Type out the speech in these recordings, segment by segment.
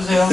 봐주세요.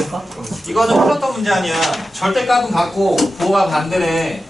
이거는 풀었던 문제 아니야. 절대값은 같고 부호가 반대래.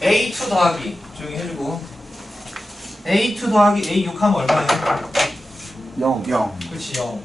A2 더하기 조용히 해주고 A2 더하기 A6 하면 얼마예요? 0 0 그렇지 0.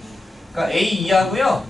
그러니까 A2하고요.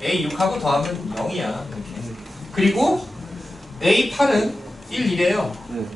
A6하고 더하면 0이야. 이렇게. 그리고 A8은 1, 2래요. 네.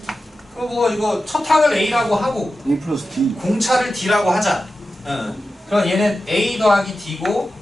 그럼 뭐 이거 첫 항을 A라고 하고 A 플러스 D 공차를 D라고 하자. 응. 그럼 얘는 A 더하기 D고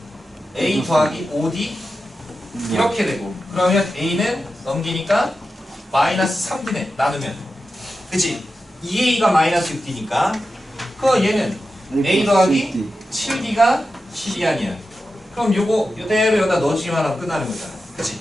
A 더하기 5D 이렇게 되고 그러면 A는 넘기니까 마이너스 3D네 나누면. 그치? 2A가 마이너스 6D니까. 그럼 얘는 A 더하기 7D가 10이 아니야. 그럼 요거 이대로 여기다 넣어주기만 하면 끝나는 거잖아. 그치?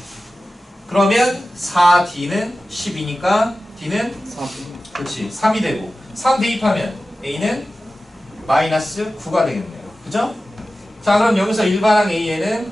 그러면 4D는 10이니까 D는 3 그렇지 3이 되고. 3 대입하면 A는 마이너스 9가 되겠네요. 그죠? 자 그럼 여기서 일반항 A에는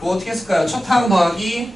뭐 어떻게 쓸까요? 첫 항 더하기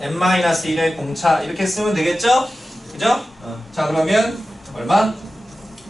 n-1의 공차 이렇게 쓰면 되겠죠? 그죠? 어. 자 그러면 얼마?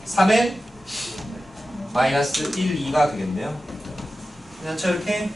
3의 마이너스 1, 2가 되겠네요 괜찮죠 이렇게? 네.